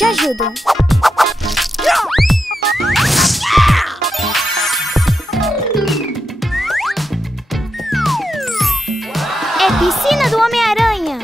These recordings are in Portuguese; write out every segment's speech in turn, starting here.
te ajudo. É piscina do Homem-Aranha.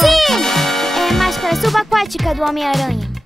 Sim! É máscara subaquática do Homem-Aranha.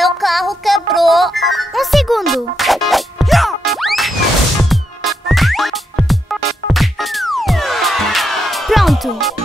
Meu carro quebrou. Um segundo. Pronto.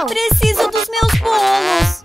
Aconteceu? Preciso dos meus bolos!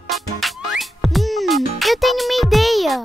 Hum, eu tenho uma ideia.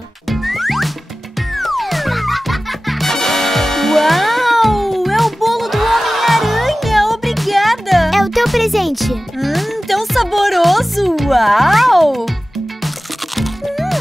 Uau! É o bolo do Homem-Aranha! Obrigada! É o teu presente. Hum, tão saboroso! Uau!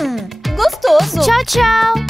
Hum, gostoso! Tchau, tchau.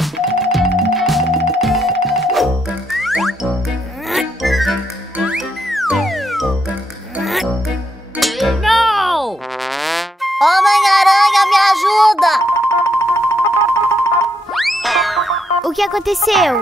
Aconteceu?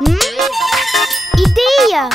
Hum? Ideia!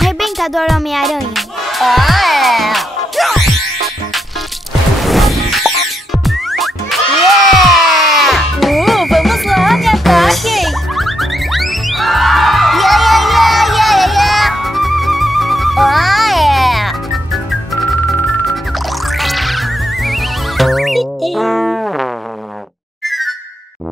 Rebentador Homem-Aranha. Ah, é!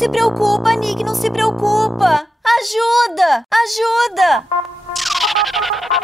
Se preocupa, Nick, não se preocupa! Ajuda! Ajuda!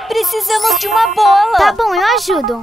Precisamos de uma bola! Tá bom, eu ajudo.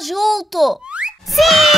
Junto! Sim!